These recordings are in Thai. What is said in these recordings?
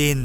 ดิน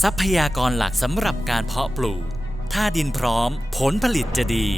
ทรัพยากรหลักสำหรับการเพาะปลูก ถ้าดินพร้อม ผลผลิตจะดี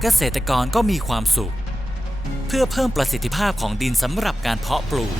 เกษตรกรก็มีความสุข เพื่อเพิ่มประสิทธิภาพของดินสำหรับการเพาะปลูก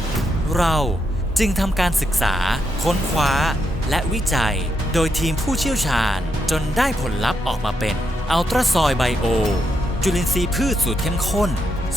เราจึงทำการศึกษา ค้นคว้า และวิจัย โดยทีมผู้เชี่ยวชาญ จนได้ผลลัพธ์ออกมาเป็นอัลตราซอยไบโอ จุลินทรีย์พืชสูตรเข้มข้น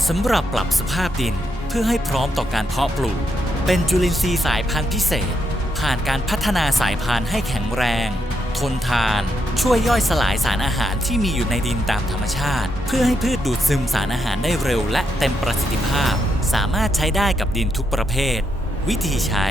สำหรับปรับสภาพดินเพื่อให้พร้อมต่อการเพาะปลูก เป็นจุลินทรีย์สายพันธุ์พิเศษ ผ่านการพัฒนาสายพันธุ์ให้แข็งแรง ทนทาน ช่วยย่อยสลายสารอาหารที่มีอยู่ในดินตามธรรมชาติ เพื่อให้พืชดูดซึมสารอาหารได้เร็วและเต็มประสิทธิภาพ สามารถใช้ได้กับดินทุกประเภท วิธีใช้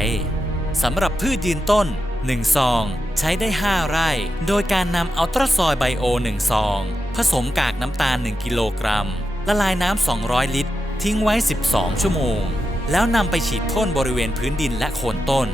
สำหรับพืชยืนต้น 1 ซอง ใช้ได้ 5 ไร่ โดยการนำอัลตราซอยไบโอ 1 ซอง ผสมกากน้ำตาล 1 กิโลกรัม ละลายน้ำ 200 ลิตร ทิ้งไว้ 12 ชั่วโมง แล้วนำไปฉีดพ่นบริเวณพื้นดินและโคนต้น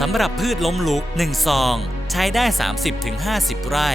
สำหรับพืชล้มลุก 1 ซอง ใช้ได้ 30-50 ไร่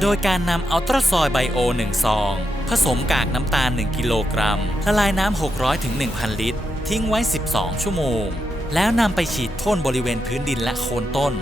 โดยการนำอัลตราซอยไบโอ 1 ซอง ผสมกากน้ำตาล 1 กิโลกรัมละลายน้ำ 600-1,000 ลิตร ทิ้งไว้ 12 ชั่วโมง แล้วนำไปฉีดพ่นบริเวณพื้นดินและโคนต้น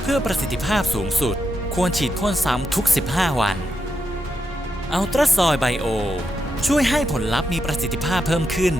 เพื่อประสิทธิภาพสูงสุด ควรฉีดพ่นซ้ำทุก 15 วันอัลตราซอยไบโอช่วยให้ผลลัพธ์มีประสิทธิภาพเพิ่มขึ้น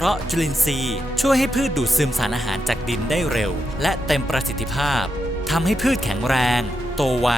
เพราะจุลินทรีย์ ช่วยให้พืชดูดซึมสารอาหารจากดินได้เร็ว และเต็มประสิทธิภาพทำให้พืชแข็งแรง โตไว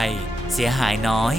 เสียหายน้อย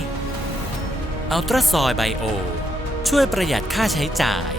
อัลตราซอยไบโอ ช่วยประหยัดค่าใช้จ่าย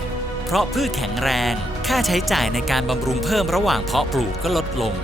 เพราะพืชแข็งแรง ค่าใช้จ่ายในการบำรุงเพิ่มระหว่างเพาะปลูกก็ลดลง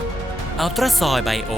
อัลตราซอยไบโอ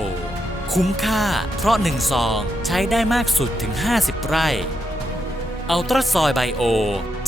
คุ้มค่า เพราะ1ซองใช้ได้มากสุดถึง 50 ไร่ อัลตราซอยไบโอ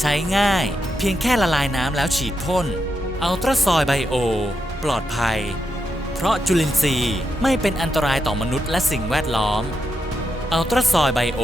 ใช้ง่าย เพียงแค่ละลายน้ำแล้วฉีดพ่นอัลตราซอยไบโอ ปลอดภัย เพราะจุลินทรีย์ไม่เป็นอันตรายต่อมนุษย์และสิ่งแวดล้อมอัลตราซอยไบโอ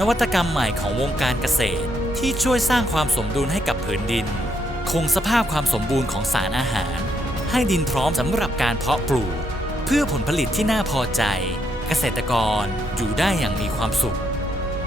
นวัตกรรมใหม่ของวงการเกษตร ที่ช่วยสร้างความสมดุลให้กับผืนดิน คงสภาพความสมบูรณ์ของสารอาหาร ให้ดินพร้อมสำหรับการเพาะปลูก เพื่อผลผลิตที่น่าพอใจ เกษตรกรอยู่ได้อย่างมีความสุข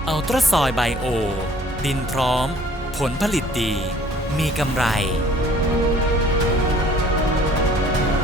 อัลตราซอยไบโอ ดินพร้อม ผลผลิตดี มีกำไร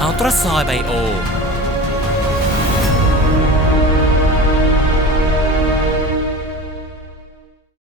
อัลตราซอยไบโอ